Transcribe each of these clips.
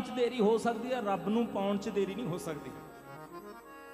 ਚ ਦੇਰੀ ਹੋ ਸਕਦੀ ਹੈ ਰੱਬ ਨੂੰ ਪਾਉਣ ਚ ਦੇਰੀ ਨਹੀਂ ਹੋ ਸਕਦੀ।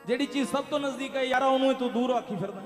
ਜਿਹੜੀ ਚੀਜ਼ ਸਭ ਤੋਂ ਨਜ਼ਦੀਕ ਹੈ ਯਾਰਾ ਉਹਨੂੰ ਤੂੰ ਦੂਰ ਆਖੀ ਫਿਰਦਾ।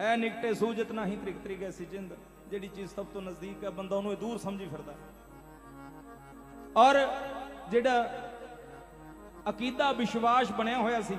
ਹੈ ਨਿਕਟੇ ਸੂਜਤ ਨਹੀਂ ਤ੍ਰਿਕ ਤ੍ਰਿਕ ਐਸੀ ਜਿੰਦ। ਜਿਹੜੀ ਚੀਜ਼ ਸਭ ਤੋਂ ਨਜ਼ਦੀਕ ਹੈ ਬੰਦਾ ਉਹਨੂੰ ਦੂਰ ਸਮਝੀ ਫਿਰਦਾ। ਔਰ ਜਿਹੜਾ ਅਕੀਦਾ ਵਿਸ਼ਵਾਸ ਬਣਿਆ ਹੋਇਆ ਸੀ,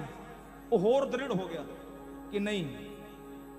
ਉਹ ਹੋਰ ਦ੍ਰਿੜ ਹੋ ਗਿਆ ਕਿ ਨਹੀਂ,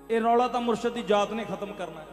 ਇਹ ਰੌਲਾ ਤਾਂ ਮੁਰਸ਼ਦ ਦੀ ਜਾਤ ਨੇ ਖਤਮ ਕਰਨਾ ਹੈ।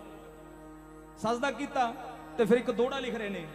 ਸਜਦਾ ਕੀਤਾ ਤੇ ਫਿਰ ਇੱਕ ਦੋੜਾ ਲਿਖ ਰਹੇ ਨੇ।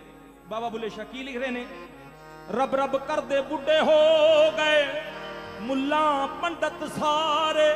ਬਾਬਾ ਬੁੱਲੇ ਸ਼ਾਹ ਕੀ ਲਿਖ ਰਹੇ ਨੇ? ਰੱਬ ਰੱਬ ਕਰਦੇ ਬੁੱਢੇ ਹੋ ਗਏ। ਮੁੱਲਾ ਪੰਡਤ ਸਾਰੇ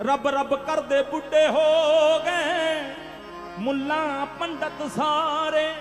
ਰੱਬ ਰੱਬ ਕਰਦੇ ਬੁੱਢੇ ਹੋ ਗਏ। ਮੁੱਲਾ ਪੰਡਤ ਸਾਰੇ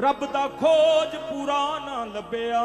ਰੱਬ ਦਾ ਖੋਜ ਪੂਰਾ ਨਾ ਲੱਭਿਆ।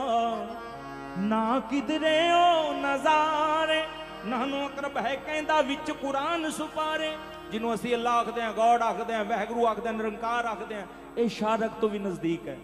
ਨਾ ਕਿਧਰੇ ਉਹ ਨਜ਼ਾਰੇ, ਨਾਨੂ ਅਕਰਬ ਹੈ ਕਹਿੰਦਾ ਵਿੱਚ ਕੁਰਾਨ ਸੁਪਾਰੇ। ਜਿਹਨੂੰ ਅਸੀਂ ਅੱਲਾ ਆਖਦੇ ਹਾਂ ਗੋਡ ਆਖਦੇ ਹਾਂ, ਵਾਹਿਗੁਰੂ ਆਖਦੇ ਹਾਂ, ਨਿਰੰਕਾਰ ਆਖਦੇ ਹਾਂ, ਇਹ ਸ਼ਾਰਕ ਤੋਂ ਵੀ ਨਜ਼ਦੀਕ ਹੈ।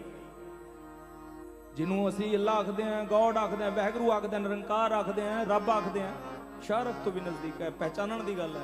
ਜਿਹਨੂੰ ਅਸੀਂ ਅੱਲਾਹ ਆਖਦੇ ਹਾਂ, ਗੋਡ ਆਖਦੇ ਹਾਂ, ਵਹਿਗੁਰੂ ਆਖਦੇ ਹਾਂ, ਨਿਰੰਕਾਰ ਆਖਦੇ ਹਾਂ, ਰੱਬ ਆਖਦੇ ਹਾਂ ਸ਼ਾਰਕ ਤੋਂ ਵੀ ਨਜ਼ਦੀਕ ਹੈ, ਪਹਿਚਾਨਣ ਦੀ ਗੱਲ ਹੈ।